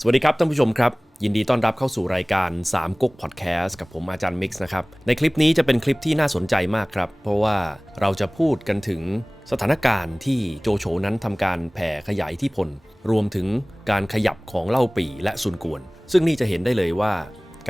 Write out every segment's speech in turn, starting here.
สวัสดีครับท่านผู้ชมครับ ยินดีต้อนรับเข้าสู่รายการ 3ก๊กพอดแคสต์กับผมอาจารย์มิกซ์นะครับ ในคลิปนี้จะเป็นคลิปที่น่าสนใจมากครับ เพราะว่าเราจะพูดกันถึงสถานการณ์ที่โจโฉนั้นทำการแผ่ขยายที่พล รวมถึงการขยับของเล่าปี่และซุนกวน ซึ่งนี่จะเห็นได้เลยว่า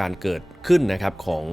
การเกิดขึ้นนะครับของ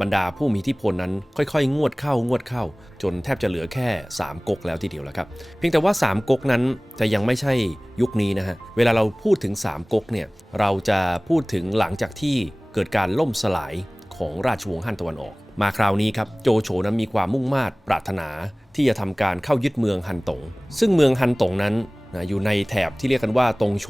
บรรดาผู้มีอิทธิพลนั้นค่อยๆ งวดเข้างวดเข้า จนแทบจะเหลือแค่ 3ก๊กแล้วทีเดียวแล้วครับ เพียงแต่ว่า 3ก๊กนั้นจะยังไม่ใช่ยุคนี้นะฮะ เวลาเราพูดถึง 3ก๊กเนี่ยเราจะพูดถึงหลังจากที่เกิดการล่มสลายของราชวงศ์ฮั่นตะวันออก มาคราวนี้ครับโจโฉนั้นมีความมุ่งมา่ปรารถนาที่จะทำการเข้ายึดเมืองฮันตง ซึ่งเมืองฮันตงนั้นนะอยู่ในแถบที่เรียกกันว่าตงช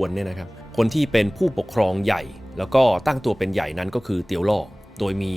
วนเนี่ยนะครับ คนที่เป็นผู้ปกครองใหญ่ แล้วก็ตั้งตัวเป็นใหญ่นั้นก็คือเตียวล่อ โดยมี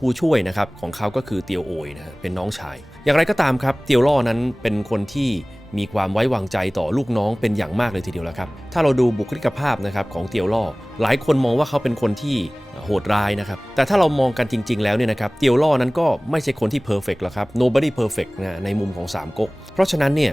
ผู้ช่วยนะครับของเขาก็คือเตียวโอยนะเป็นน้องชาย อย่างไรก็ตามครับเตียวล่อนั้นเป็นคนที่มีความไว้วางใจต่อลูกน้องเป็นอย่างมากเลยทีเดียวแล้วครับ ถ้าเราดูบุคลิกภาพนะครับของเตียวล่อ หลายคนมองว่าเขาเป็นคนที่โหดร้ายนะครับ แต่ถ้าเรามองกันจริง ๆ แล้วเนี่ยนะครับ เตียวล่อนั้นก็ไม่ใช่คนที่เพอร์เฟกต์หรอกครับ nobody perfect นะในมุมของสามก๊ก เพราะฉะนั้นเนี่ย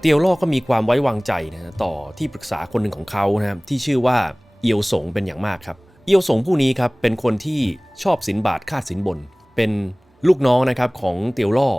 เตียวล่อก็มีความไว้วางใจนะต่อที่ปรึกษาคนหนึ่งของเขานะครับที่ชื่อว่าเอียวสงเป็นอย่างมากครับ เอียวสงผู้นี้ครับเป็นคนที่ชอบสินบาทคาดสินบน เป็นลูกน้องนะครับของเตียวล่อ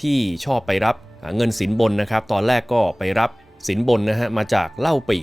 ที่ชอบไปรับเงินสินบนนะครับ ตอนแรกก็ไปรับสินบนนะฮะมาจากเล่าปี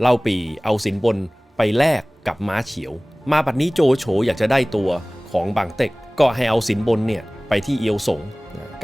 เล่าปีเอาสินบนไปแลกกับม้าเฉียว มาบัดนี้โจโฉอยากจะได้ตัวของบางเต็ก ก็ให้เอาสินบนเนี่ยไปที่เอียวสง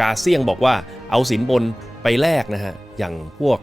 กาเซียงบอกว่าเอาสินบนไปแลกนะฮะอย่างพวก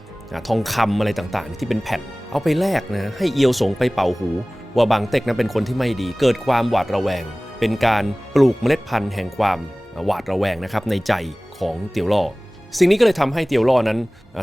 ทองคำอะไรต่างๆ ที่เป็นแผ่นเอาไปแลกนะให้เอียวสงไปเป่าหู ว่าบางเต็กนั้นเป็นคนที่ไม่ดี เกิดความหวาดระแวง เป็นการปลูกเมล็ดพันธุ์แห่งความหวาดระแวงนะครับในใจของเตียวล่อสิ่งนี้ก็เลยทำให้เตียวล่อนั้น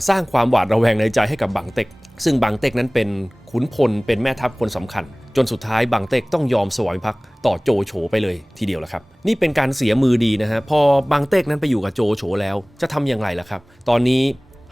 สร้างความหวาดระแวงในใจให้กับบางเต็ก ซึ่งบางเต็กนั้นเป็นขุนพลเป็นแม่ทัพคนสำคัญ จนสุดท้ายบางเต็กต้องยอมสวายพักดิ์ต่อโจโฉไปเลยทีเดียวละครับ นี่เป็นการเสียมือดีนะฮะพอบางเต็กนั้นไปอยู่กับโจโฉแล้ว จะทำอย่างไรล่ะครับ ตอนนี้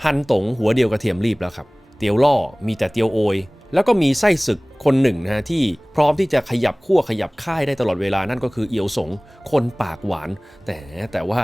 ฮันตงหัวเดียวกระเทียมรีบแล้วครับเตียวล่อมีแต่เตียวโอย แล้วก็มีไส้ศึกคนหนึ่งนะฮะที่พร้อมที่จะขยับขั้วขยับค่ายได้ตลอดเวลานั่นก็คือเอียวสงคนปากหวาน แต่แต่ว่า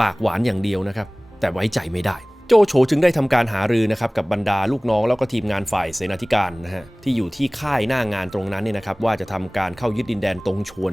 ปากหวานอย่างเดียวนะครับ แต่ไว้ใจไม่ได้โจโฉจึงได้ทำการหารือนะครับกับบรรดาลูกน้องแล้วก็ทีมงานฝ่ายเสนาธิการนะฮะที่อยู่ที่ค่ายหน้างานตรงนั้นเนี่ยนะครับว่าจะทำการเข้ายึดดินแดนตรงชวน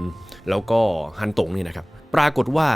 แล้วก็ฮันตงนี่นะครับปรากฏว่า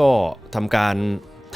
ก็ทำการ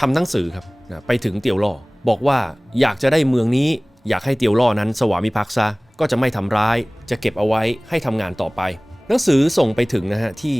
ทำหนังสือครับไปถึงเตียวล่อบอกว่าอยากจะได้เมืองนี้ อยากให้เตียวล่อนั้นสวามิภักดิ์ซะก็จะไม่ทำร้าย จะเก็บเอาไว้ให้ทำงานต่อไป หนังสือส่งไปถึงนะฮะที่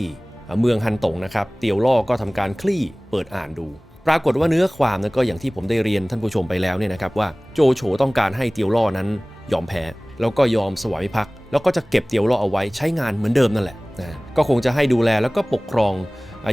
เมืองฮันตงนะครับ เตียวล่อก็ทำการคลี่เปิดอ่านดู ปรากฏว่าเนื้อความนะก็อย่างที่ผมได้เรียนท่านผู้ชมไปแล้วเนี่ยนะครับว่าโจโฉต้องการให้เตียวล่อนั้นยอมแพ้ แล้วก็ยอมสวามิภักดิ์แล้วก็จะเก็บเตียวล่อเอาไว้ใช้งานเหมือนเดิมนั่นแหละนะก็คงจะให้ดูแลแล้วก็ปกครอง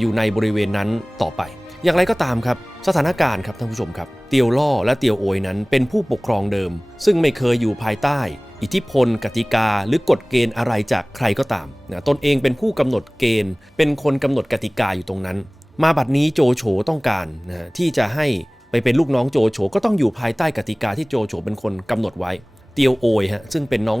อยู่ในบริเวณนั้นต่อไป อย่างไรก็ตามครับสถานการณ์ครับท่านผู้ชมครับ เตียวล่อและเตียวโอยนั้นเป็นผู้ปกครองเดิม ซึ่งไม่เคยอยู่ภายใต้ อิทธิพล กติกา หรือกฎเกณฑ์อะไรจากใครก็ตามนะตนเองเป็นผู้กำหนดเกณฑ์ เป็นคนกำหนดกติกาอยู่ตรงนั้น มาบัดนี้โจโฉต้องการนะที่จะให้ไปเป็นลูกน้องโจโฉก็ต้องอยู่ภายใต้กติกาที่โจโฉเป็นคนกำหนดไว้ เตียวโอยฮะซึ่งเป็นน้อง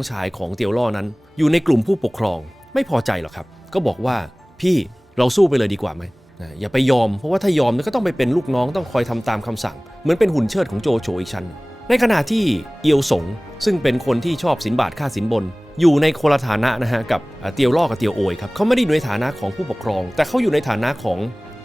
ชายของเตียวล่อนั้น อยู่ในกลุ่มผู้ปกครองไม่พอใจหรอกครับ ก็บอกว่าพี่เราสู้ไปเลยดีกว่าไหม นะอย่าไปยอมเพราะว่าถ้ายอมก็ต้องไปเป็นลูกน้องต้องคอยทำตามคำสั่ง เหมือนเป็นหุ่นเชิดของโจโฉอีกชั้น ในขณะที่เอียวสงซึ่งเป็นคนที่ชอบสินบาทค่าสินบน อยู่ในโคนละฐานะนะฮะกับเตียวล่อกับเตียวโอยครับเขาไม่ได้อยู่ในฐานะของผู้ปกครอง แต่เขาอยู่ในฐานะของ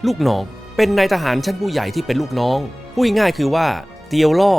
ลูกน้อง เป็นนายทหารชั้นผู้ใหญ่ที่เป็นลูกน้องพูดง่ายคือว่าเตียวล่อ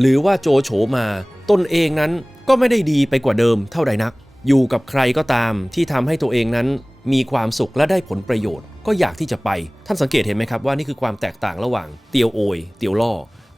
หรือว่าโจโฉมาตนเองนั้นก็ไม่ได้ดีไปกว่าเดิมเท่าใดนัก อยู่กับใครก็ตามที่ทำให้ตัวเองนั้นมีความสุขและได้ผลประโยชน์ ก็อยากที่จะไป ท่านสังเกตเห็นไหมครับว่านี่คือความแตกต่างระหว่างเตียวโอย เตียวล่อ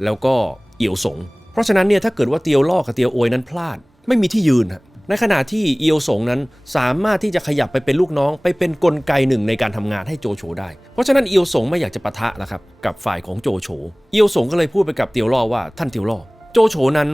แล้วก็เอี่ยวสง เพราะฉะนั้นเนี่ยถ้าเกิดว่าเตียวล่อกับเตียวโอยนั้นพลาด ไม่มีที่ยืนฮะในขณะที่เอียวสงนั้นสามารถที่จะขยับไปเป็นลูกน้อง ไปเป็นกลไกหนึ่งในการทำงานให้โจโฉได้ เพราะฉะนั้นเอียวสงไม่อยากจะปะทะนะครับกับฝ่ายของโจโฉ เอียวสงก็เลยพูดไปกับเตียวล่อว่าท่านเตียวล่อโจโฉนั้น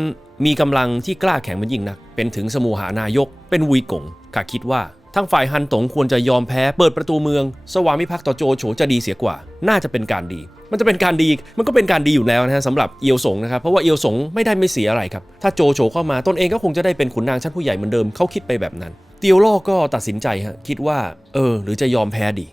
มีกำลังที่กล้าแข็งมันยิ่งนัก เป็นถึงสมุหานายก เป็นวีกงข้าคิดว่า ทั้งฝ่ายฮันตงควรจะยอมแพ้เปิดประตูเมือง สวามิภักดิ์ต่อโจโฉจะดีเสียกว่า น่าจะเป็นการดี มันจะเป็นการดีมันก็เป็นการดีอยู่แล้วนะฮะสำหรับเอียวสงนะครับเพราะว่าเอียวสงไม่ได้ไม่เสียอะไรครับถ้าโจโฉเข้ามาตนเองก็คงจะได้เป็นขุนนางชั้นผู้ใหญ่เหมือนเดิมเขาคิดไปแบบนั้น เตียวล่อก็ตัดสินใจฮะคิดว่าเออหรือจะยอมแพ้ดี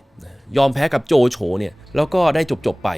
ยอมแพ้กับโจโฉเนี่ยแล้วก็ได้จบจบไป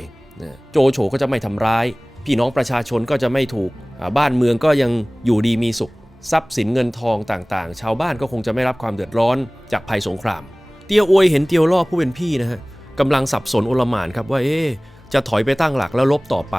โจโฉก็จะไม่ทำร้าย พี่น้องประชาชนก็จะไม่ถูกบ้านเมืองก็ยังอยู่ดีมีสุข ทรัพย์สินเงินทองต่างๆ ชาวบ้านก็คงจะไม่รับความเดือดร้อนจากภัยสงคราม เตียวอวยเห็นเตียวล่อผู้เป็นพี่นะฮะกำลังสับสนโอลหม่านครับว่าเอ๊ะจะถอยไปตั้งหลักแล้วลบต่อไป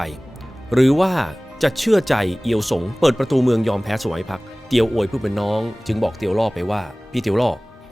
หรือว่าจะเชื่อใจเอียวสง เปิดประตูเมืองยอมแพ้สมัยพักเตียวอวยผู้เป็นน้อง จึงบอกเตียวล่อไปว่า พี่เตียวล่อ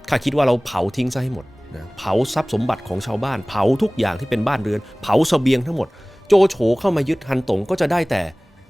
ข้าคิดว่าเราเผาทิ้งซะให้หมดนะเผาทรัพย์สมบัติของชาวบ้าน เผาทุกอย่างที่เป็นบ้านเรือน เผาเสบียงทั้งหมด โจโฉเข้ามายึดฮันตงก็จะได้แต่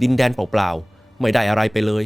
ดินแดนเปล่าๆไม่ได้อะไรไปเลย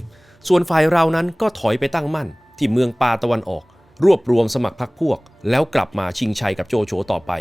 ส่วนฝ่ายเรานั้นก็ถอยไปตั้งมั่น ที่เมืองปาตะวันออก รวบรวมสมัครพรรคพวก แล้วกลับมาชิงชัยกับโจโฉต่อไป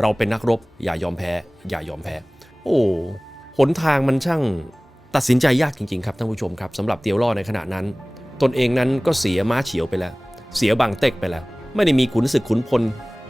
เราเป็นนักรบ อย่ายอมแพ้ อย่ายอมแพ้ โอ้หนทางมันช่างตัดสินใจยากจริงๆครับท่านผู้ชมครับสำหรับเตียวล่อในขณะนั้น ตนเองนั้นก็เสียม้าเฉียวไปแล้ว เสียบางเต็กไปแล้ว ไม่ได้มีขุนศึกขุนพล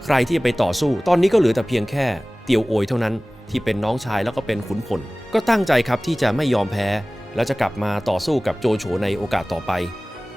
ใครที่จะไปต่อสู้ ตอนนี้ก็เหลือแต่เพียงแค่เตียวโอยเท่านั้นที่เป็นน้องชายแล้วก็เป็นขุนพล ก็ตั้งใจครับที่จะไม่ยอมแพ้ แล้วจะกลับมาต่อสู้กับโจโฉในโอกาสต่อไป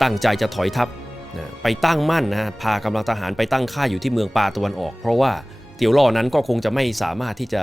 ตั้งใจจะถอยทัพนะไปตั้งมั่นนะพากำลังทหารไปตั้งค่ายอยู่ที่เมืองปาตะวันออก เพราะว่าเตียวล่อนั้นก็คงจะไม่สามารถที่จะ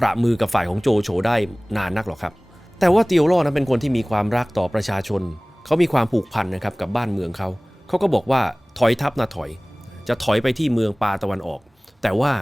ประมือกับฝ่ายของโจโฉได้นานนักหรอกครับ แต่ว่าเตียวล่อนั้นเป็นคนที่มีความรักต่อประชาชน เขามีความผูกพันนะครับกับบ้านเมืองเขา เขาก็บอกว่าถอยทัพนะถอย จะถอยไปที่เมืองปาตะวันออก แต่ว่า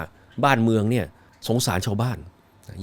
บ้านเมืองเนี่ยสงสารชาวบ้าน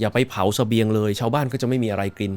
อย่าไปเผาสเสบียงเลย ชาวบ้านก็จะไม่มีอะไรกิน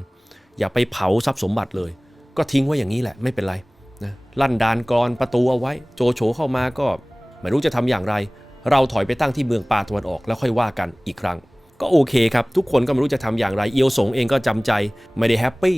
อย่าไปเผาทรัพย์สมบัติเลย ก็ทิ้งไว้อย่างนี้แหละไม่เป็นไรนะลั่นดานกรประตูเอาไว้ โจโฉเข้ามาก็ไม่รู้จะทำอย่างไร เราถอยไปตั้งที่เมืองปาตะวันออกแล้วค่อยว่ากันอีกครั้ง ก็โอเคครับ ทุกคนก็ไม่รู้จะทำอย่างไร เอียวสงเองก็จำใจไม่ได้แฮปปี้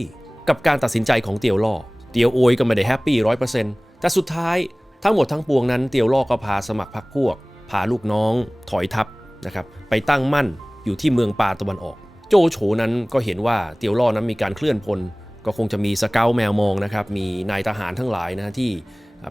กับการตัดสินใจของเตียวล่อเตียวโอยก็ไม่ได้แฮปปี้ร้อยเปอร์เซ็นต์แต่สุดท้ายทั้งหมดทั้งปวงนั้นเตียวล่อก็พาสมัครพรรคพวก พาลูกน้อง ถอยทัพนะครับไปตั้งมั่นอยู่ที่เมืองปาตะวันออก โจโฉนั้นก็เห็นว่าเตียวล่อนั้นมีการเคลื่อนพล ก็คงจะมีสเกลแมวมองนะครับ มีนายทหารทั้งหลายนะที่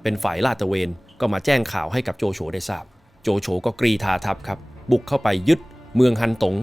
เป็นฝ่ายลาดตระเวน ก็มาแจ้งข่าวให้กับโจโฉได้ทราบ โจโฉก็กรีธาทัพครับ บุกเข้าไปยึดเมืองฮันตง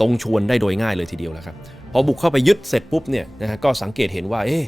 ตรงชวนได้โดยง่ายเลยทีเดียวแล้วครับ พอบุกเข้าไปยึดเสร็จปุ๊บเนี่ยนะฮะก็สังเกตเห็นว่า เอ๊ะ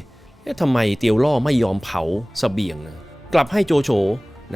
ทำไมเตียวล่อไม่ยอมเผาสเสบียงนะกลับให้โจโฉ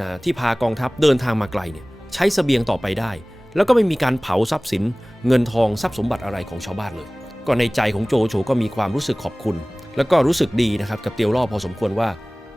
นะที่พากองทัพเดินทางมาไกลเนี่ยใช้สเสบียงต่อไปได้ แล้วก็ไม่มีการเผาทรัพย์สิน เงินทองทรัพย์สมบัติอะไรของชาวบ้านเลย ก็ในใจของโจโฉก็มีความรู้สึกขอบคุณ แล้วก็รู้สึกดีนะครับกับเตียวล่อพอสมควรว่า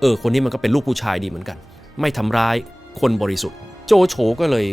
เออคนนี้มันก็เป็นลูกผู้ชายดีเหมือนกัน ไม่ทำร้ายคนบริสุทธิ์ โจโฉก็เลย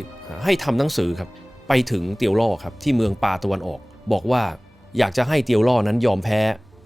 ให้ทำหนังสือครับไปถึงเตียวล่อครับที่เมืองปาตะวันออก บอกว่าอยากจะให้เตียวล่อนั้นยอมแพ้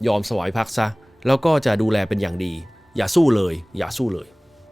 ยอมสวายพักซะ แล้วก็จะดูแลเป็นอย่างดี อย่าสู้เลย อย่าสู้เลย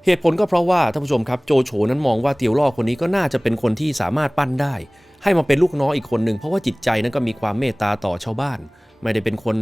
เหตุผลก็เพราะว่าท่านผู้ชมครับโจโฉนั้นมองว่าเตียวล่อคนนี้ก็น่าจะเป็นคนที่สามารถปั้นได้ ให้มาเป็นลูกน้องอีกคนหนึ่งเพราะว่าจิตใจนั้นก็มีความเมตตาต่อชาวบ้าน ไม่ได้เป็นคน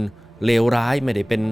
เลวร้าย ไม่ได้เป็น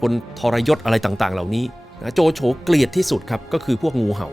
คนทรยศอะไรต่างๆ เหล่านี้นะโจโฉเกลียดที่สุดครับก็คือพวกงูเห่า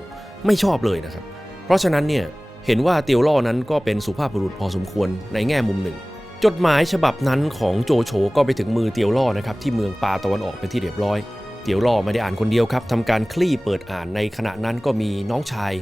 ไม่ชอบเลยนะครับ เพราะฉะนั้นเนี่ยเห็นว่าเตียวล่อนั้นก็เป็นสุภาพบุรุษพอสมควรในแง่มุมหนึ่ง จดหมายฉบับนั้นของโจโฉก็ไปถึงมือเตียวล่อนะครับที่เมืองปาตะวันออกเป็นที่เรียบร้อย เตียวล่อไม่ได้อ่านคนเดียวครับทำการคลี่เปิดอ่านในขณะนั้นก็มีน้องชาย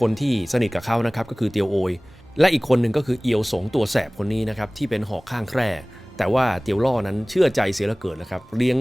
คนที่สนิทกับเขานะครับก็คือเตียวโอย และอีกคนหนึ่งก็คือเอียวสงตัวแสบคนนี้นะครับที่เป็นหอกข้างแคร่แต่ว่าเตียวล่อนั้นเชื่อใจเสียลือเกินนะครับเลี้ยง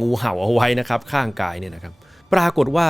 งูเห่าเอาไว้นะครับข้างกายเนี่ยนะครับปรากฏว่า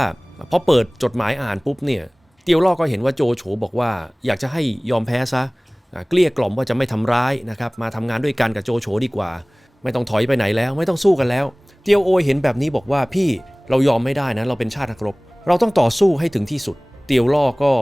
พอเปิดจดหมายอ่านปุ๊บเนี่ยเตียวล่อก็เห็นว่าโจโฉบอกว่าอยากจะให้ยอมแพ้ซะเกลี้ยกล่อมว่าจะไม่ทำร้ายนะครับมาทำงานด้วยกันกับโจโฉดีกว่า ไม่ต้องถอยไปไหนแล้ว ไม่ต้องสู้กันแล้ว เตียวโอยเห็นแบบนี้บอกว่าพี่เรายอมไม่ได้นะเราเป็นชาตินักรบ เราต้องต่อสู้ให้ถึงที่สุด เตียวล่อก็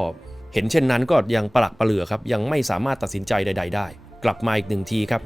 เห็นเช่นนั้นก็ยังปลักปลือครับยังไม่สามารถตัดสินใจใด ๆ ได้ กลับมาอีกหนึ่งทีครับ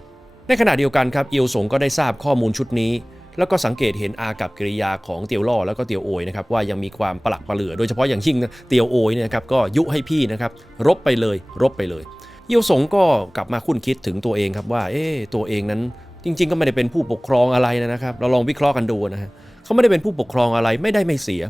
ในขณะเดียวกันครับเอียวสงก็ได้ทราบข้อมูลชุดนี้ แล้วก็สังเกตเห็นอากับกิริยาของเตียวล่อแล้วก็เตียวโอยนะครับว่ายังมีความปลักปลือ โดยเฉพาะอย่างยิ่งเตียวโอยเนี่ยครับก็ยุให้พี่นะครับรบไปเลย รบไปเลย เอียวสงก็กลับมาคุ้นคิดถึงตัวเองครับว่าเอ๊ตัวเองนั้น จริง ๆ ก็ไม่ได้เป็นผู้ปกครองอะไรนะครับ เราลองวิเคราะห์กันดูนะฮะเขาไม่ได้เป็นผู้ปกครองอะไรไม่ได้ไม่เสีย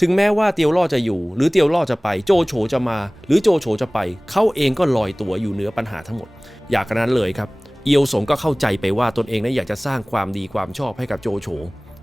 ถึงแม้ว่าเตียวล่อจะอยู่ หรือเตียวล่อจะไป โจโฉจะมา หรือโจโฉจะไป เขาเองก็ลอยตัวอยู่เหนือปัญหาทั้งหมด อยากกันนั้นเลยครับ เอียวสงก็เข้าใจไปว่าตนเองนั้นอยากจะสร้างความดีความชอบให้กับโจโฉ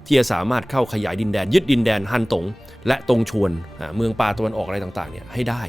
ที่จะสามารถเข้าขยายดินแดนยึดดินแดนฮันตงและตงชวนอ่าเมืองปาตะวันออกอะไรต่างๆเนี่ยให้ได้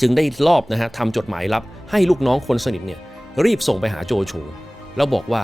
จึงได้รอบนะฮะทำจดหมายลับให้ลูกน้องคนสนิทเนี่ยรีบส่งไปหาโจโฉแล้วบอกว่า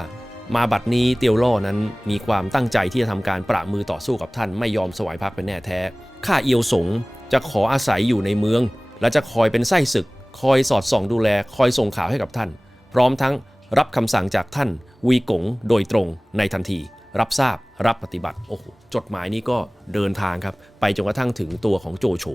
มาบัดนี้เตียวล่อนั้นมีความตั้งใจที่จะทำการประมือต่อสู้กับท่านไม่ยอมสวายพักเป็นแน่แท้ ข้าเอียวสงจะขออาศัยอยู่ในเมือง และจะคอยเป็นไส้ศึก คอยสอดส่องดูแล คอยส่งข่าวให้กับท่าน พร้อมทั้งรับคำสั่งจากท่านวีกงโดยตรงในทันที รับทราบรับปฏิบัติโอ้โหจดหมายนี้ก็เดินทางครับ ไปจนกระทั่งถึงตัวของโจโฉ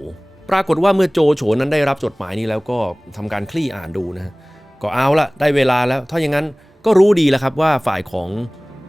ปรากฏว่าเมื่อโจโฉนั้นได้รับจดหมายนี้แล้วก็ทำการคลี่อ่านดูนะก็เอาละได้เวลาแล้วถ้าอย่างนั้น ก็รู้ดีแล้วครับว่าฝ่ายของ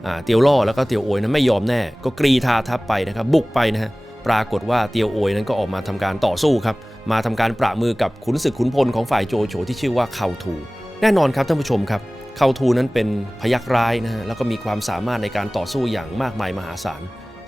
อเตียวล่อแล้วก็เตียวโอยนั้นไม่ยอมแน่ ก็กรีธาทัพไปนะครับ บุกไปนะฮะปรากฏว่าเตียวโอยนั้นก็ออกมาทำการต่อสู้ครับ มาทำการประมือกับขุนศึกขุนพลของฝ่ายโจโฉที่ชื่อว่าเคาทู แน่นอนครับท่านผู้ชมครับเคาทูนั้นเป็นพยักร้ายนะฮะแล้วก็มีความสามารถในการต่อสู้อย่างมากมายมหาศาล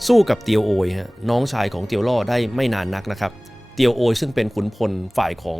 สู้กับเตียวโอยฮะน้องชายของเตียวล่อได้ไม่นานนักนะครับ เตียวโอยซึ่งเป็นขุนพลฝ่ายของ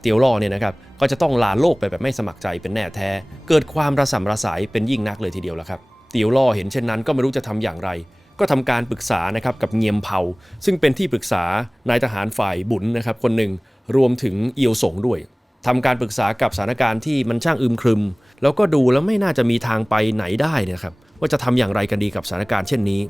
เตียวล่อเนี่ยนะครับก็จะต้องลาโลกไปแบบไม่สมัครใจเป็นแน่แท้ เกิดความระสำระสายเป็นยิ่งนักเลยทีเดียวละครับเตียวล่อเห็นเช่นนั้นก็ไม่รู้จะทำอย่างไร ก็ทำการปรึกษานะครับกับเงียมเผาซึ่งเป็นที่ปรึกษานายทหารฝ่ายบุญนะครับคนหนึ่งรวมถึงเอียวสงด้วยทำการปรึกษากับสถานการณ์ที่มันช่างอึมครึม แล้วก็ดูแล้วไม่น่าจะมีทางไปไหนได้นะครับว่าจะทำอย่างไรกันดีกับสถานการณ์เช่นนี้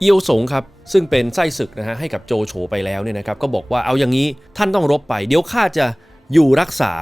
เอียวสงครับซึ่งเป็นไส้ศึกนะฮะให้กับโจโฉไปแล้วเนี่ยนะครับก็บอกว่าเอาอย่างนี้ท่านต้องรบไป เดี๋ยวข้าจะ อยู่รักษา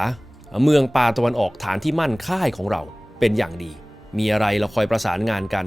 เมืองปาตะวันออกฐานที่มั่นค่ายของเราเป็นอย่างดี มีอะไรเราคอยประสานงานกัน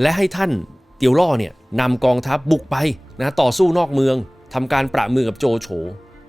และให้ท่านเตียวล่อเนี่ยนำกองทัพบุกไปนะต่อสู้นอกเมืองทำการประมือกับโจโฉ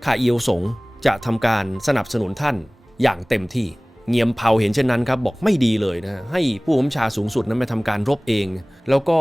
ข้าเอียวสงจะทำการสนับสนุนท่านอย่างเต็มที่เงียมเผาเห็นเช่นนั้นครับบอกไม่ดีเลยนะฮะให้ผู้บัญชาสูงสุดนั้นไปทำการรบเอง แล้วก็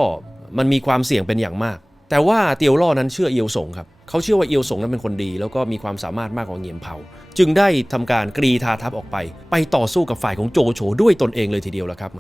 มันมีความเสี่ยงเป็นอย่างมาก แต่ว่าเตียวล่อนั้นเชื่อเอียวสงครับเขาเชื่อว่าเอียวสงนั้นเป็นคนดี แล้วก็มีความสามารถมากกว่าเงียมเผาจึงได้ทำการกรีธาทัพออกไป ไปต่อสู้กับฝ่ายของโจโฉด้วยตนเองเลยทีเดียวละครับ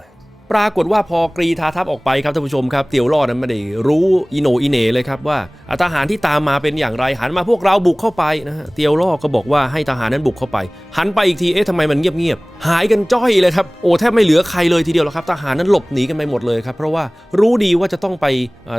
ปรากฏว่าพอกรีธาทัพออกไปครับท่านผู้ชมครับเตียวล่อนั้นไม่ได้รู้อิโนอิเนเลยครับว่าทหารที่ตามมาเป็นอย่างไรหันมาพวกเราบุกเข้าไปนะฮะเตียวล่อก็บอกว่าให้ทหารนั้นบุกเข้าไป หันไปอีกทีเอ๊ะทำไมมันเงียบๆหายกันจ้อยเลยครับโอ้แทบไม่เหลือใครเลยทีเดียวแล้วครับทหารนั้นหลบหนีกันไปหมดเลยครับเพราะว่ารู้ดีว่าจะต้องไป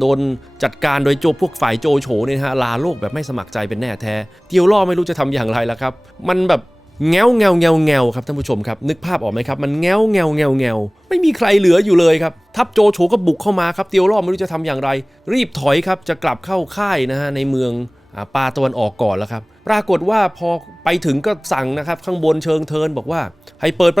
โดนจัดการโดยโจพวกฝ่ายโจโฉเนี่ยฮะลาโลกแบบไม่สมัครใจเป็นแน่แท้ เตียวล่อไม่รู้จะทำอย่างไรแล้วครับ มันแบบ แงวแงวแงวแงวครับท่านผู้ชมครับนึกภาพออกไหมครับมันแงวแงวแงวแงวไม่มีใครเหลืออยู่เลยครับทัพโจโฉก็บุกเข้ามาครับเตียวล่อไม่รู้จะทำอย่างไร รีบถอยครับจะกลับเข้าค่ายนะฮะในเมืองอ่าปาตะวันออกก่อนแล้วครับปรากฏว่าพอไปถึงก็สั่งนะครับข้างบนเชิงเทินบอกว่า ให้เปิดป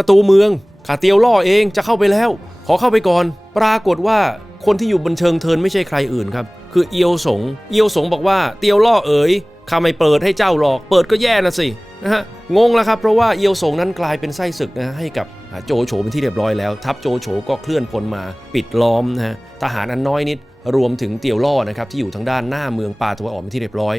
ระตูเมืองข้าเตียวล่อเองจะเข้าไปแล้ว ขอเข้าไปก่อน ปรากฏว่าคนที่อยู่บนเชิงเทินไม่ใช่ใครอื่นครับคือเอียวสงเอียวสงบอกว่าเตียวล่อเอ๋ยข้าไม่เปิดให้เจ้าหรอก เปิดก็แย่นะสิ นะฮะงงแล้วครับเพราะว่าเอียวสงนั้นกลายเป็นไส้ศึกนะฮะให้กับโจโฉเป็นที่เรียบร้อยแล้ว ทัพโจโฉก็เคลื่อนพลมาปิดล้อมนะฮะทหารอันน้อยนิดรวมถึงเตียวล่อนะครับที่อยู่ทางด้านหน้าเมืองปาตะวันออกเป็นที่เรียบร้อย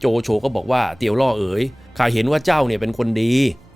โจโฉก็บอกว่าเตียวล่อเอ๋ยข้าเห็นว่าเจ้าเนี่ยเป็นคนดี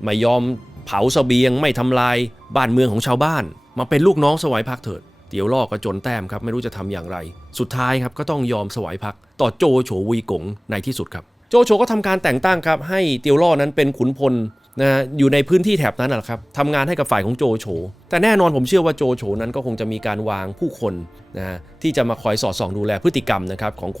ไม่ยอมเผาเสบียงไม่ทำลายบ้านเมืองของชาวบ้าน มาเป็นลูกน้องสวายพักเถิดเตียวล่อก็จนแต้มครับไม่รู้จะทำอย่างไร สุดท้ายครับก็ต้องยอมสวายพักต่อโจโฉวีกงในที่สุดครับ โจโฉก็ทำการแต่งตั้งครับให้เตียวล่อนั้นเป็นขุนพลนะอยู่ในพื้นที่แถบนั้นแหละครับทำงานให้กับฝ่ายของโจโฉ แต่แน่นอนผมเชื่อว่าโจโฉนั้นก็คงจะมีการวางผู้คนนะที่จะมาคอยสอดส่องดูแลพฤติกรรมนะครับของค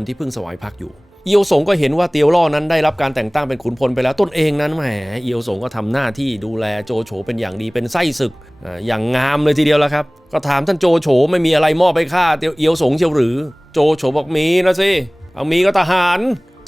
นที่เพิ่งสวายพักอยู่ เอียวสงก็เห็นว่าเตียวล่อนั้นได้รับการแต่งตั้งเป็นขุนพลไปแล้วตนเองนั้นแหมเอียวสงก็ทำหน้าที่ดูแลโจโฉเป็นอย่างดีเป็นไส้ศึกอย่างงามเลยทีเดียวแล้วครับก็ถามท่านโจโฉไม่มีอะไรมอบไปค่าเตียวเอียวสงเชียวหรือ โจโฉบอกมีนะสิเอามีก็ทหาร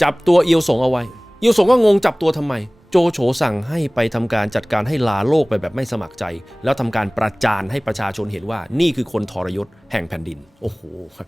จับตัวเอียวสงเอาไว้ เอียวสงก็งงจับตัวทำไม โจโฉสั่งให้ไปทำการจัดการให้ลาโลกไปแบบไม่สมัครใจ แล้วทำการประจานให้ประชาชนเห็นว่า นี่คือคนทรยศแห่งแผ่นดิน โอ้โหครับ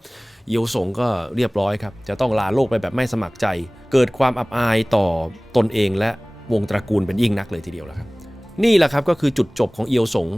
เอียวสงก็เรียบร้อยครับ จะต้องลาโลกไปแบบไม่สมัครใจ เกิดความอับอายต่อตนเองและวงตระกูลเป็นยิ่งนักเลยทีเดียวแล้วครับ นี่แหละครับก็คือจุดจบของเอียวสง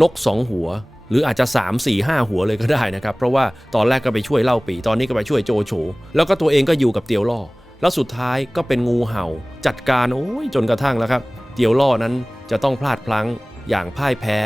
นกสองหัวหรืออาจจะ 3 4 5 หัวเลยก็ได้นะครับ เพราะว่าตอนแรกก็ไปช่วยเล่าปี ตอนนี้ก็ไปช่วยโจโฉแล้วก็ตัวเองก็อยู่กับเตียวล่อ แล้วสุดท้ายก็เป็นงูเห่า จัดการโอ้ยจนกระทั่งแล้วครับ เตียวล่อนั้นจะต้องพลาดพลั้งอย่างพ่ายแพ้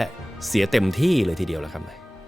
เสียเต็มที่เลยทีเดียวแล้วครับ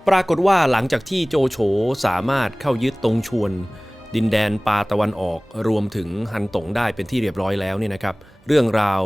ปรากฏว่าหลังจากที่โจโฉสามารถเข้ายึดตรงชวน ดินแดนปาตะวันออกรวมถึงฮันตงได้เป็นที่เรียบร้อยแล้วเนี่ยนะครับ เรื่องราว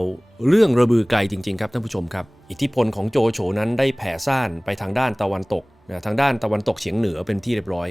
เรื่องระบือไกลจริง ๆ ครับท่านผู้ชมครับ อิทธิพลของโจโฉนั้นได้แผ่ซ่านไปทางด้านตะวันตกนะทางด้านตะวันตกเฉียงเหนือเป็นที่เรียบร้อย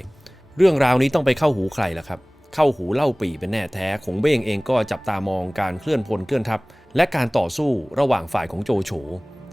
เรื่องราวนี้ต้องไปเข้าหูใครล่ะครับ เข้าหูเล่าปีเป็นแน่แท้ขงเบ้งเองก็จับตามองการเคลื่อนพลเคลื่อนทัพ และการต่อสู้ระหว่างฝ่ายของโจโฉ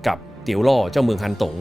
กับเตียวล่อเจ้าเมืองฮันตง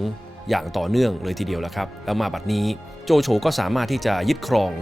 อย่างต่อเนื่องเลยทีเดียวแล้วครับ แล้วมาบัดนี้โจโฉก็สามารถที่จะยึดครอง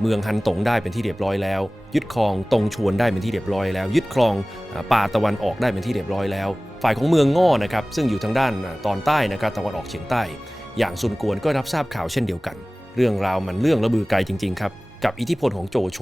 เมืองฮันตงได้เป็นที่เรียบร้อยแล้ว ยึดครองตงชวนได้เป็นที่เรียบร้อยแล้ว ยึดครองป่าตะวันออกได้เป็นที่เรียบร้อยแล้ว ฝ่ายของเมืองง่อนะครับซึ่งอยู่ทางด้านตอนใต้นะครับตะวันออกเฉียงใต้ อย่างซุนกวนก็รับทราบข่าวเช่นเดียวกัน เรื่องราวมันเรื่องระบือไกลจริงๆครับ กับอิทธิพลของโจโฉ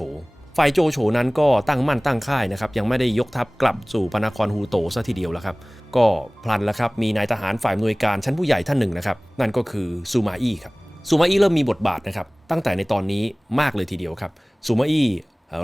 ฝ่ายโจโฉนั้นก็ตั้งมั่นตั้งค่ายนะครับ ยังไม่ได้ยกทัพกลับสู่พระนครฮูโตซะทีเดียวแล้วครับ ก็พลันแล้วครับมีนายทหารฝ่ายหน่วยการชั้นผู้ใหญ่ท่านหนึ่งนะครับ นั่นก็คือซูมาอี้ครับซูมาอี้เริ่มมีบทบาทนะครับ ตั้งแต่ในตอนนี้มากเลยทีเดียวครับซูมาอี้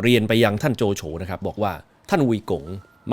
เรียนไปยังท่านโจโฉนะครับ บอกว่าท่านอุยกง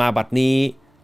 มาบัดนี้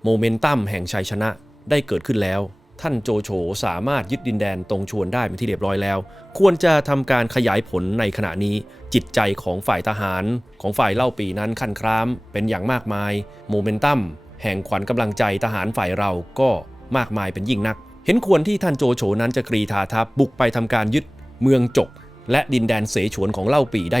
โมเมนตัมแห่งชัยชนะได้เกิดขึ้นแล้ว ท่านโจโฉสามารถยึดดินแดนตรงชวนได้เป็นที่เรียบร้อยแล้ว ควรจะทำการขยายผลในขณะนี้ จิตใจของฝ่ายทหาร ของฝ่ายเล่าปีนั้นคันครามเป็นอย่างมากมายโมเมนตัมแห่งขวัญกำลังใจทหารฝ่ายเราก็มากมายเป็นยิ่งนัก เห็นควรที่ท่านโจโฉนั้นจะกรีธาทัพบุกไปทำการยึดเมืองจก และดินแดนเสฉวนของเล่าปีได้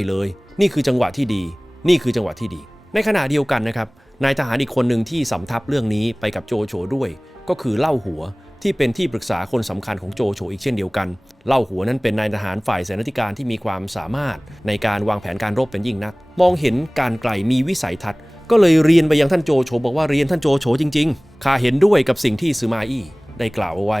เลย นี่คือจังหวะที่ดี นี่คือจังหวะที่ดี ในขณะเดียวกันนะครับนายทหารอีกคนหนึ่งที่สำทับเรื่องนี้ไปกับโจโฉด้วย ก็คือเล่าหัว ที่เป็นที่ปรึกษาคนสำคัญของโจโฉอีกเช่นเดียวกัน เล่าหัวนั้นเป็นนายทหารฝ่ายเสนาธิการที่มีความสามารถในการวางแผนการรบเป็นยิ่งนัก มองเห็นการไกลมีวิสัยทัศน์ ก็เลยเรียนไปยังท่านโจโฉบอกว่าเรียนท่านโจโฉจริงๆข้าเห็นด้วยกับสิ่งที่ซืมาอี้ได้กล่าวเอาไว้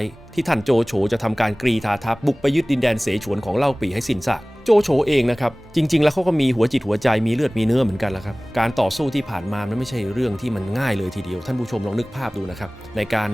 ที่ท่านโจโฉจะทำการกรีธาทัพบุกไปยึดดินแดนเสฉวนของเล่าปีให้สิ้นซาก โจโฉเองนะครับ จริง ๆ แล้วเขาก็มีหัวจิตหัวใจมีเลือดมีเนื้อเหมือนกันแล้วครับ การต่อสู้ที่ผ่านมามันไม่ใช่เรื่องที่มันง่ายเลยทีเดียว ท่านผู้ชมลองนึกภาพดูนะครับ ในการ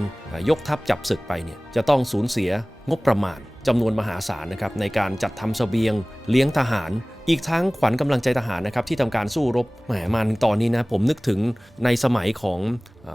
ยกทัพจับศึกไปเนี่ยจะต้องสูญเสียงบประมาณจำนวนมหาศาลนะครับในการจัดทำเสบียงเลี้ยงทหาร อีกทั้งขวัญกำลังใจทหารนะครับที่ทำการสู้รบแหมมันตอนนี้นะผมนึกถึงในสมัยของ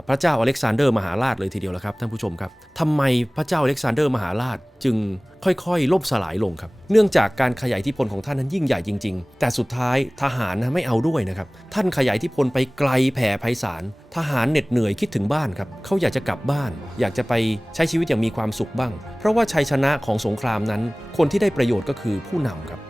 พระเจ้าอเล็กซานเดอร์มหาราชเลยทีเดียวละครับท่านผู้ชมครับทำไมพระเจ้าอเล็กซานเดอร์มหาราชจึงค่อยๆ ล่มสลายลงครับ เนื่องจากการขยายทธิพลของท่านนั้นยิ่งใหญ่จริง ๆ แต่สุดท้ายทหารนะไม่เอาด้วยนะครับ ท่านขยายทธิพลไปไกลแผ่ไพศาล ทหารเหน็ดเหนื่อยคิดถึงบ้านครับ เขาอยากจะกลับบ้าน อยากจะไปใช้ชีวิตอย่างมีความสุขบ้าง เพราะว่าชัยชนะของสงครามนั้น คนที่ได้ประโยชน์ก็คือผู้นำครับ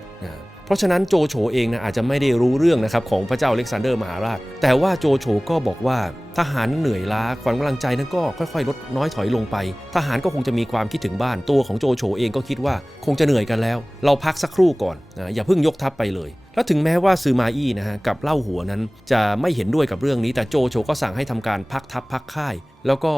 เพราะฉะนั้นโจโฉเองนะอาจจะไม่ได้รู้เรื่องนะครับของพระเจ้าอเล็กซานเดอร์มหาราช แต่ว่าโจโฉก็บอกว่าทหารเหนื่อยล้าขวัญกำลังใจนั้นก็ค่อยๆ ลดน้อยถอยลงไป ทหารก็คงจะมีความคิดถึงบ้านตัวของโจโฉเองก็คิดว่าคงจะเหนื่อยกันแล้ว เราพักสักครู่ก่อนนะอย่าเพิ่งยกทัพไปเลย แล้วถึงแม้ว่าซือมาอี้นะฮะกับเล่าหัวนั้นจะไม่เห็นด้วยกับเรื่องนี้ แต่โจโฉก็สั่งให้ทำการพักทัพพักค่าย แล้วก็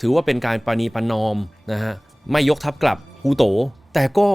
ถือว่าเป็นการปณีปนอมนะฮะไม่ยกทัพกลับฮูโต แต่ก็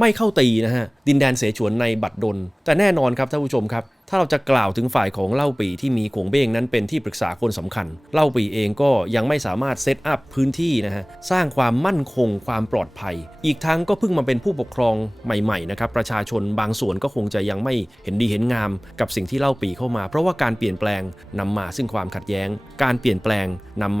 ไม่เข้าตีนะฮะดินแดนเสฉวนในบัดดล แต่แน่นอนครับท่านผู้ชมครับ ถ้าเราจะกล่าวถึงฝ่ายของเล่าปีที่มีขงเบ้งนั้นเป็นที่ปรึกษาคนสำคัญ เล่าปีเองก็ยังไม่สามารถเซตอัพพื้นที่นะฮะสร้างความมั่นคงความปลอดภัย อีกทั้งก็เพิ่งมาเป็นผู้ปกครองใหม่ๆนะครับประชาชนบางส่วนก็คงจะยังไม่เห็นดีเห็นงาม กับสิ่งที่เล่าปีเข้ามา เพราะว่าการเปลี่ยนแปลงนำมาซึ่งความขัดแย้ง การเปลี่ยนแปลงนำ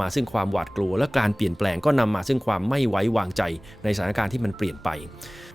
มาซึ่งความหวาดกลัว และการเปลี่ยนแปลงก็นำมาซึ่งความไม่ไว้วางใจ ในสถานการณ์ที่มันเปลี่ยนไป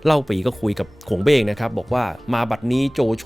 เล่าปีก็คุยกับขงเบ้งนะครับบอกว่ามาบัดนี้โจโฉ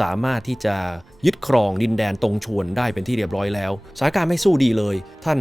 สามารถที่จะยึดครองดินแดนตรงชวนได้เป็นที่เรียบร้อยแล้วสถานการณ์ไม่สู้ดีเลย ท่าน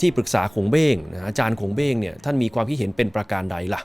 ที่ปรึกษาขงเบ้งนะอาจารย์ขงเบ้งเนี่ยท่านมีความคิดเห็นเป็นประการใดล่ะ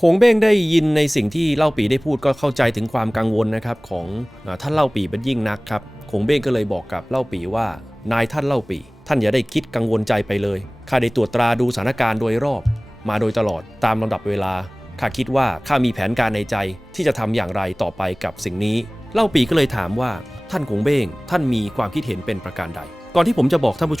คงเบ้งได้ยินในสิ่งที่เล่าปีได้พูดก็เข้าใจถึงความกังวลนะครับของอท่านเล่าปีเป็นยิ่งนักครับคงเบ้งก็เลยบอกกับเล่าปีว่านายท่านเล่าปี ท่านอย่าได้คิดกังวลใจไปเลยข้าได้ตรวจตราดูสถานการณ์โดยรอบ มาโดยตลอดตามลำดับเวลาข้าคิดว่าข้ามีแผนการในใจที่จะทำอย่างไรต่อไปกับสิ่งนี้ เล่าปีก็เลยถามว่าท่านคงเบ้งท่านมีความคิดเห็นเป็นประการใด ก่อนที่ผมจะบอกท่านผู้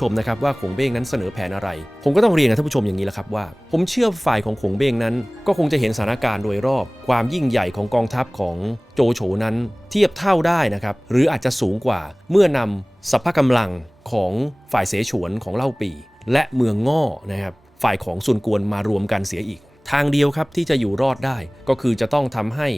ชมนะครับว่าขงเบ้งนั้นเสนอแผนอะไร ผมก็ต้องเรียนกับท่านผู้ชมอย่างนี้แหละครับว่า ผมเชื่อฝ่ายของขงเบ้งนั้น ก็คงจะเห็นสถานการณ์โดยรอบ ความยิ่งใหญ่ของกองทัพของโจโฉนั้น เทียบเท่าได้นะครับหรืออาจจะสูงกว่าเมื่อนำสัพพะกำลังของฝ่ายเสฉวนของเล่าปี และเมืองง่อนะครับฝ่ายของซุนกวนมารวมกันเสียอีก ทางเดียวครับที่จะอยู่รอดได้ก็คือจะต้องทำให้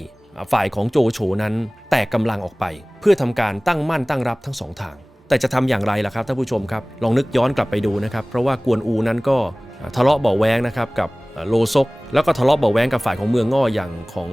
ฝ่ายของโจโฉนั้นแตกกำลังออกไป เพื่อทำการตั้งมั่นตั้งรับทั้งสองทาง แต่จะทำอย่างไรล่ะครับท่านผู้ชมครับลองนึกย้อนกลับไปดูนะครับเพราะว่ากวนอูนั้นก็ทะเลาะเบาแวงนะครับกับโลซก แล้วก็ทะเลาะเบาแวงกับฝ่ายของเมืองง่ออย่างของ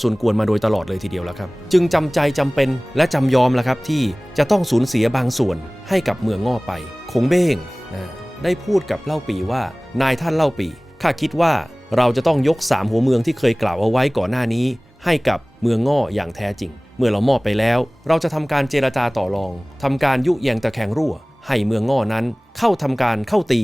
ซุนกวนมาโดยตลอดเลยทีเดียวแล้วครับ จึงจำใจจำเป็นและจำยอมแล้วครับที่จะต้องสูญเสียบางส่วนให้กับเมืองง่อไปคงเบ้งนะได้พูดกับเล่าปีว่านายท่านเล่าปีข้าคิดว่าเราจะต้องยกสามหัวเมืองที่เคยกล่าวเอาไว้ก่อนหน้านี้ ให้กับเมืองง่ออย่างแท้จริง เมื่อเรามอบไปแล้ว เราจะทำการเจรจาต่อรองทำการยุแยงตะแคงรั่ว ให้เมืองง่อนั้น เข้าทำการเข้าตี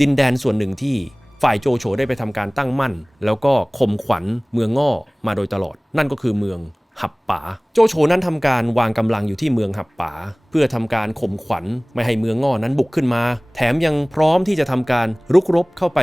ดินแดนส่วนหนึ่งที่ฝ่ายโจโฉได้ไปทำการตั้งมั่น แล้วก็ข่มขวัญเมืองง่อมาโดยตลอด นั่นก็คือเมืองหับป๋าโจโฉนั้นทำการวางกำลังอยู่ที่เมืองหับป๋าเพื่อทำการข่มขวัญไม่ให้เมืองง่อนั้นบุกขึ้นมา แถมยังพร้อมที่จะทำการรุกรบเข้าไป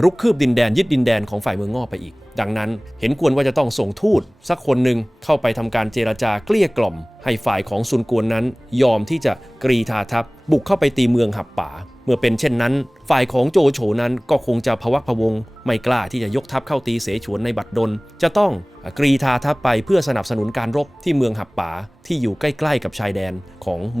รุกคืบดินแดนยึดดินแดนของฝ่ายเมืองง่อไปอีก ดังนั้นเห็นควรว่าจะต้องส่งทูตสักคนหนึ่งเข้าไปทำการเจรจาเกลี้ยกล่อม ให้ฝ่ายของซุนกวนนั้น ยอมที่จะกรีธาทัพ บุกเข้าไปตีเมืองหับป่า เมื่อเป็นเช่นนั้น ฝ่ายของโจโฉนั้นก็คงจะพวักพวง ไม่กล้าที่จะยกทัพเข้าตีเสฉวนในบัดดล จะต้องกรีธาทัพไปเพื่อสนับสนุนการรบที่เมืองหับป่าที่อยู่ใกล้ๆกับชายแดนของเ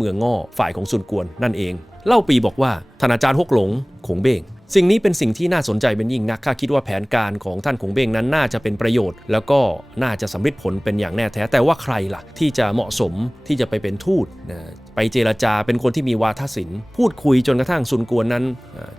มืองง่อฝ่ายของซุนกวนนั่นเอง เล่าปีบอกว่าท่านาจารย์ฮกหลงขงเบ้ง สิ่งนี้เป็นสิ่งที่น่าสนใจเป็นยิ่งนักข้าคิดว่าแผนการของท่านขงเบงนั้นน่าจะเป็นประโยชน์ แล้วก็น่าจะสำเร็จผลเป็นอย่างแน่แท้แต่ว่าใครล่ะ ที่จะเหมาะสมที่จะไปเป็นทูตนะ ไปเจรจาเป็นคนที่มีวาทศิลป์พูดคุยจนกระทั่งซุนกวนนั้น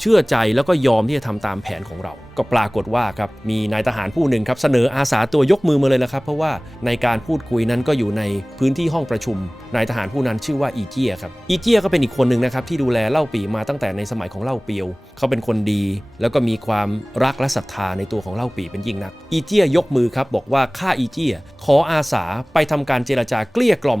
เชื่อใจแล้วก็ยอมที่จะทำตามแผนของเรา ก็ปรากฏว่าครับมีนายทหารผู้หนึ่งครับเสนออาสาตัวยกมือมาเลยละครับ เพราะว่าในการพูดคุยนั้นก็อยู่ในพื้นที่ห้องประชุมนายทหารผู้นั้นชื่อว่าอีเจียครับอีเจียก็เป็นอีกคนหนึ่งนะครับที่ดูแลเล่าปีมาตั้งแต่ในสมัยของเล่าเปียว เขาเป็นคนดี แล้วก็มีความรักและศรัทธาในตัวของเล่าปีเป็นยิ่งนัก อีเจียยกมือครับบอกว่าข้าอีเจียขออาสาไปทำการเจรจาเกลี้ยกล่อม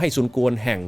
ให้ซุนกวนแห่ง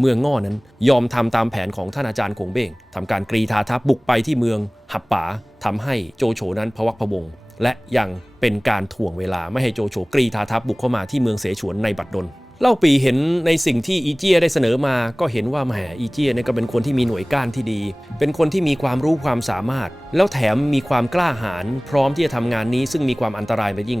เมืองง่อนั้น ยอมทำตามแผนของท่านอาจารย์คงเบ้งทำการกรีธาทัพบุกไปที่เมืองหับป๋าทำให้โจโฉนั้นพวักพะวงและยังเป็นการถ่วงเวลาไม่ให้โจโฉกรีธาทัพบุกเข้ามาที่เมืองเสฉวนในบัดดลเล่าปีเห็นในสิ่งที่อีเจียได้เสนอมา ก็เห็นว่าแหมอีเจียเนี่ยก็เป็นคนที่มีหน่วยก้านที่ดี เป็นคนที่มีความรู้ความสามารถ แล้วแถมมีความกล้าหาญพร้อมที่จะทำงานนี้ซึ่งมีความอันตรายไปยิ่ง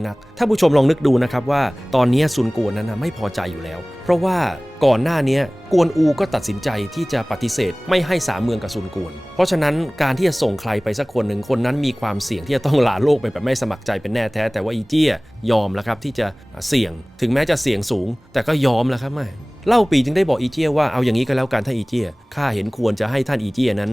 นัก ถ้าผู้ชมลองนึกดูนะครับว่าตอนนี้ซุนกวนนั้นนะไม่พอใจอยู่แล้ว เพราะว่าก่อนหน้านี้กวนอูก็ตัดสินใจที่จะปฏิเสธไม่ให้สามเมืองกับซุนกวน เพราะฉะนั้นการที่จะส่งใครไปสักคนหนึ่งคนนั้นมีความเสี่ยงที่จะต้องลาโลกไปแบบไม่สมัครใจเป็นแน่แท้ แต่ว่าอีเจียยอมแล้วครับที่จะเสี่ยงถึงแม้จะเสี่ยงสูง แต่ก็ยอมแล้วครับแม่เล่าปีจึงได้บอกอีเจียว่าเอาอย่างนี้ก็แล้วกันท่านอีเจียข้าเห็นควรจะให้ท่านอีเจียนั้น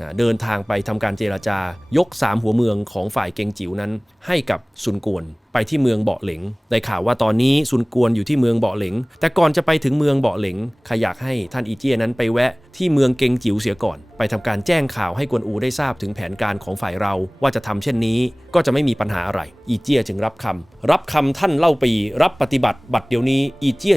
นะเดินทางไปทำการเจราจายกสามหัวเมืองของฝ่ายเกงจิ๋วนั้น ให้กับซุนกวนไปที่เมืองเบาะเหลงได้ข่าวว่าตอนนี้ซุนกวนอยู่ที่เมืองเบาะเหลงแต่ก่อนจะไปถึงเมืองเบาะเหลงข้าอยากให้ท่านอีเจียนั้นไปแวะที่เมืองเกงจิ๋วเสียก่อน ไปทำการแจ้งข่าวให้กวนอูได้ทราบถึงแผนการของฝ่ายเราว่าจะทำเช่นนี้ ก็จะไม่มีปัญหาอะไร อีเจียจึงรับคำรับคำท่านเล่าปี รับปฏิบัติบัตรเดี๋ยวนี้อีเจีย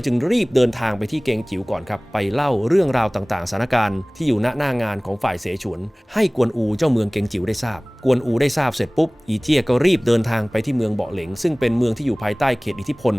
จึงรีบเดินทางไปที่เกงจิ๋วก่อนครับไปเล่าเรื่องราวต่างๆสถานการณ์ที่อยู่ณหน้างานของฝ่ายเสฉวนให้กวนอูเจ้าเมืองเกงจิ๋วได้ทราบ กวนอูได้ทราบเสร็จปุ๊บอีเจียก็รีบเดินทางไปที่เมืองเบาะเหลงซึ่งเป็นเมืองที่อยู่ภายใต้เขตอิทธิพล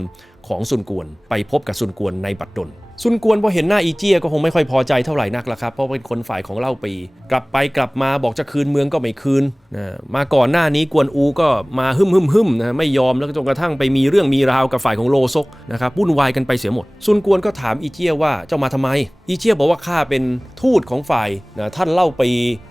ของซุนกวน ไปพบกับซุนกวนในบัดดล ซุนกวนพอเห็นหน้าอีเจียก็คงไม่ค่อยพอใจเท่าไหร่นักละครับ เพราะเป็นคนฝ่ายของเล่าปี กลับไปกลับมาบอกจะคืนเมืองก็ไม่คืนนะมาก่อนหน้านี้กวนอูก็มาหึมหึมหึมนะไม่ยอมแล้วก็จนกระทั่งไปมีเรื่องมีราวกับฝ่ายของโลซกนะครับวุ่นวายกันไปเสียหมด ซุนกวนก็ถามอีเจียว่าเจ้ามาทำไม อีเจียบอกว่าข้าเป็นทูตของฝ่ายนะท่านเล่าปี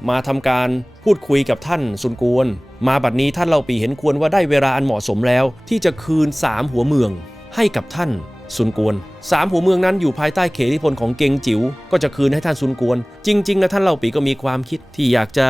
มาทำการพูดคุยกับท่านซุนกวน มาบัดนี้ท่านเล่าปีเห็นควรว่าได้เวลาอันเหมาะสมแล้ว ที่จะคืนสามหัวเมืองให้กับท่าน ซุนกวนสามหัวเมืองนั้นอยู่ภายใต้เขตอิทธิพลของเกงจิ๋วก็จะคืนให้ท่านซุนกวน จริงๆนะท่านเล่าปีก็มีความคิดที่อยากจะ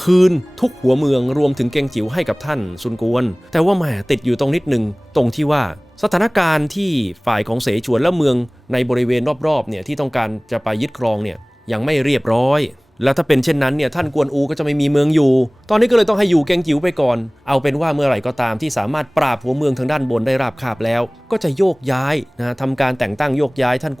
คืนทุกหัวเมืองรวมถึงเกงจิ๋วให้กับท่านซุนกวน แต่ว่าแหมติดอยู่ตรงนิดหนึ่งตรงที่ว่าสถานการณ์ที่ฝ่ายของเสฉวนและเมืองในบริเวณรอบๆเนี่ยที่ต้องการจะไปยึดครองเนี่ยยังไม่เรียบร้อย แล้วถ้าเป็นเช่นนั้นเนี่ยท่านกวนอูก็จะไม่มีเมืองอยู่ ตอนนี้ก็เลยต้องให้อยู่เกงจิ๋วไปก่อน เอาเป็นว่าเมื่อไหร่ก็ตามที่สามารถปราบหัวเมืองทางด้านบนได้ราบคาบแล้ว ก็จะโยกย้ายนะทำการแต่งตั้งโยกย้ายท่านก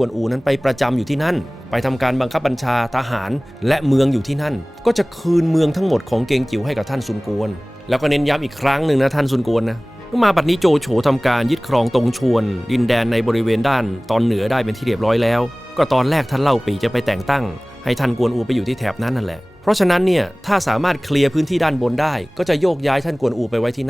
วนอูนั้นไปประจำอยู่ที่นั่น ไปทำการบังคับบัญชาทหาร และเมืองอยู่ที่นั่น ก็จะคืนเมืองทั้งหมดของเกงจิ๋วให้กับท่านซุนกวน แล้วก็เน้นย้ำอีกครั้งหนึ่งนะท่านซุนกวนนะมาบัดนี้โจโฉทำการยึดครองตรงชวน ดินแดนในบริเวณด้าน ตอนเหนือได้เป็นที่เรียบร้อยแล้ว ก็ตอนแรกท่านเล่าปีจะไปแต่งตั้ง ให้ท่านกวนอูไปอยู่ที่แถบนั้นนั่นแหละ เพราะฉะนั้นเนี่ยถ้าสามารถเคลียร์พื้นที่ด้านบนได้ ก็จะโยกย้ายท่านกวนอูไปไว้ที่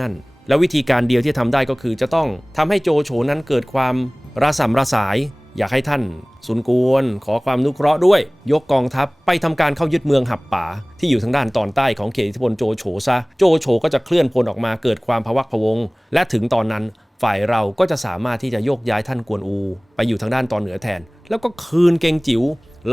นั่น แล้ววิธีการเดียวที่ทำได้ก็คือจะต้องทำให้โจโฉนั้นเกิดความระสำระสาย อยากให้ท่านซุนกวนขอความนุเคราะห์ด้วย ยกกองทัพไปทำการเข้ายึดเมืองหับป่า ที่อยู่ทางด้านตอนใต้ของเขตอิทธิพลโจโฉซะโจโฉก็จะเคลื่อนพลออกมาเกิดความพวักพวง และถึงตอนนั้นฝ่ายเราก็จะสามารถที่จะโยกย้ายท่านกวนอู ไปอยู่ทางด้านตอนเหนือแทน แล้วก็คืนเกงจิ๋ว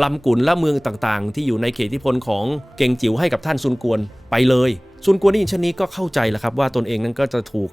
ลำกุนและเมืองต่างๆ ที่อยู่ในเขตอิทธิพลของเก่งจิ๋วให้กับท่านซุนกวนไปเลย ซุนกวนได้ยินเช่นนี้ก็เข้าใจแล้วครับว่าตนเองนั้นก็จะถูก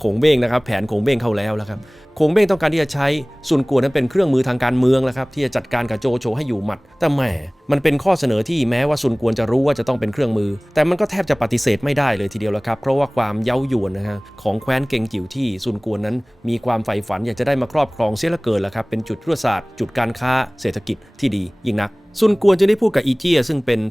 โขงเบ้งนะครับ แผนโขงเบ้งเข้าแล้วแล้วครับโขงเบ้งต้องการที่จะใช้ซุนกวนนั้นเป็นเครื่องมือทางการเมืองแล้วครับที่จะจัดการกับโจโฉให้อยู่หมัด แต่แหมมันเป็นข้อเสนอที่แม้ว่าซุนกวนจะรู้ว่าจะต้องเป็นเครื่องมือ แต่มันก็แทบจะปฏิเสธไม่ได้เลยทีเดียวแล้วครับเพราะว่าความเย้ายวนนะฮะของแคว้นเกงจิ๋วที่ซุนกวนนั้น มีความใฝ่ฝันอยากจะได้มาครอบครองเสียลือเกินแล้วครับเป็นจุดยุทธศาสตร์จุดการค้าเศรษฐกิจที่ดียิ่งนักซุนกวนจะได้พูดกับอีเจียซึ่งเป็น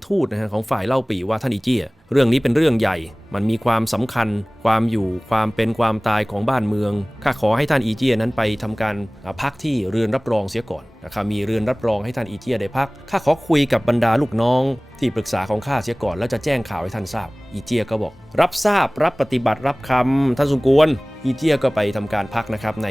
ทูตนะฮะของฝ่ายเล่าปีว่าท่านอีเจีย เรื่องนี้เป็นเรื่องใหญ่ มันมีความสำคัญ ความอยู่ ความเป็นความตายของบ้านเมือง ข้าขอให้ท่านอีเจียนั้นไปทำการพักที่เรือนรับรองเสียก่อนนะครับมีเรือนรับรองให้ท่านอีเจียได้พัก ข้าขอคุยกับบรรดาลูกน้อง ที่ปรึกษาของข้าเสียก่อน แล้วจะแจ้งข่าวให้ท่านทราบ อีเจียก็บอก รับทราบ รับปฏิบัติ รับคำท่านสุกวนอีเจียก็ไปทำการพักนะครับใน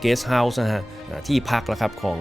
เกสต์เฮาส์นะฮะที่พักแล้วครับของ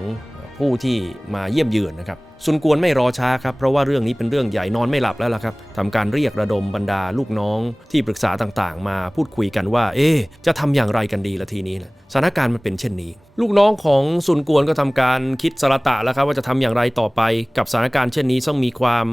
ผู้ที่มาเยี่ยมเยือนนะครับซุนกวนไม่รอช้าครับเพราะว่าเรื่องนี้เป็นเรื่องใหญ่นอนไม่หลับแล้วล่ะครับทำการเรียกระดมบรรดาลูกน้องที่ปรึกษาต่างๆ มาพูดคุยกันว่า เอ๊จะทำอย่างไรกันดีละทีนี้นะสถานการณ์มันเป็นเช่นนี้ ลูกน้องของซุนกวนก็ทำการคิดสารตะแล้วครับว่าจะทำอย่างไรต่อไปกับสถานการณ์เช่นนี้ต้องมีความ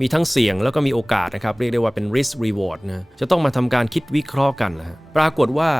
มีทั้งเสี่ยงแล้วก็มีโอกาสนะครับเรียกได้ว่าเป็น risk reward นะจะต้องมาทำการคิดวิเคราะห์กันนะปรากฏว่า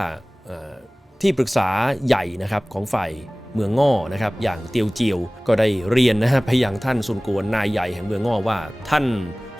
ที่ปรึกษาใหญ่นะครับของฝ่าย เมืองง่อนะครับอย่างเตียวเจียว ก็ได้เรียนนะฮะไปยังท่านซุนกวนนายใหญ่แห่งเมืองง่อว่าท่าน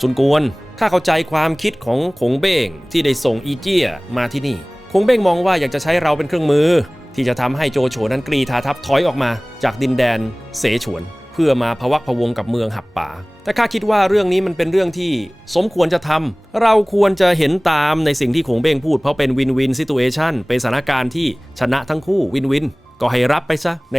ซุนกวนข้าเข้าใจความคิดของขงเบ้งที่ได้ส่งอีเจียมาที่นี่คงเบ้งมองว่าอยากจะใช้เราเป็นเครื่องมือ ที่จะทำให้โจโฉนั้นกรีธาทัพถอยออกมา จากดินแดนเสฉวน เพื่อมาพวักพวงกับเมืองหับป่า แต่ข้าคิดว่าเรื่องนี้มันเป็นเรื่องที่สมควรจะทำเราควรจะเห็นตามในสิ่งที่ขงเบ้งพูดเพราะเป็นวินวินซิตูเอชันเป็นสถานการณ์ที่ชนะทั้งคู่วินวิน ก็ให้รับไปซะใน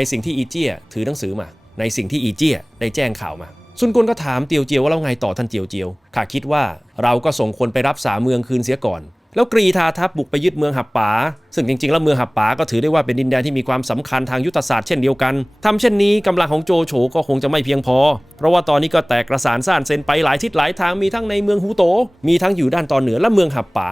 สิ่งที่อีเจียถือหนังสือมา ในสิ่งที่อีเจียได้แจ้งข่าวมาซุนกุนก็ถามเตียวเจียวว่าแล้วไงต่อท่านเตียวเจียวข้าคิดว่าเราก็ส่งคนไปรับสาเมืองคืนเสียก่อน แล้วกรีธาทัพบุกไปยึดเมืองหับป๋าซึ่งจริงๆ แล้วเมืองหับป๋าก็ถือได้ว่าเป็นดินแดนที่มีความสำคัญทางยุทธศาสตร์เช่นเดียวกันทำเช่นนี้กำลังของโจโฉก็คงจะไม่เพียงพอ เพราะว่าตอนนี้ก็แตกกระสานซ่านเซนไปหลายทิศหลายทางมีทั้งในเมืองฮูโต มีทั้งอยู่ด้านตอนเหนือและเมืองหับป๋า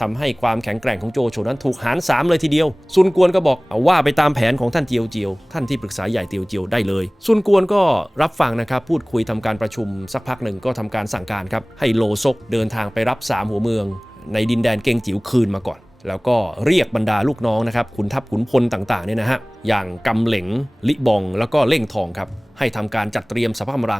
ทำให้ความแข็งแกร่งของโจโฉนั้นถูกหารสามเลยทีเดียวซุนกวนก็บอกเอาว่าไปตามแผนของท่านเจียวเจียว ท่านที่ปรึกษาใหญ่เจียวเจียวได้เลยซุนกวนก็รับฟังนะครับพูดคุยทำการประชุมสักพักหนึ่งก็ทำการสั่งการครับให้โลซกเดินทางไปรับสามหัวเมือง ในดินแดนเกงจิ๋วคืนมาก่อน แล้วก็เรียกบรรดาลูกน้องนะครับขุนทัพขุนพลต่างๆเนี่ยนะฮะอย่างกำเหลงลิบองแล้วก็เล่งทองครับ ให้ทำการจัดเตรียมสภาพกำลั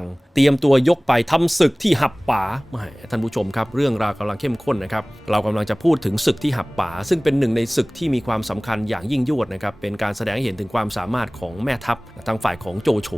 ง เตรียมตัวยกไปทำศึกที่หับป่าแหมท่านผู้ชมครับ เรื่องราวกำลังเข้มข้นนะครับ เรากำลังจะพูดถึงศึกที่หับป่า ซึ่งเป็นหนึ่งในศึกที่มีความสำคัญอย่างยิ่งยวดนะครับ เป็นการแสดงให้เห็นถึงความสามารถของแม่ทัพทางฝ่ายของโจโฉ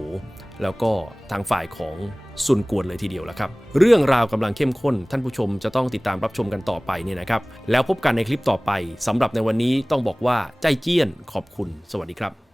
แล้วก็ทางฝ่ายของซุนกวนเลยทีเดียวละครับ เรื่องราวกำลังเข้มข้น ท่านผู้ชมจะต้องติดตามรับชมกันต่อไปเนี่ยนะครับ แล้วพบกันในคลิปต่อไปสำหรับในวันนี้ต้องบอกว่าใจเจี้ยนขอบคุณ สวัสดีครับ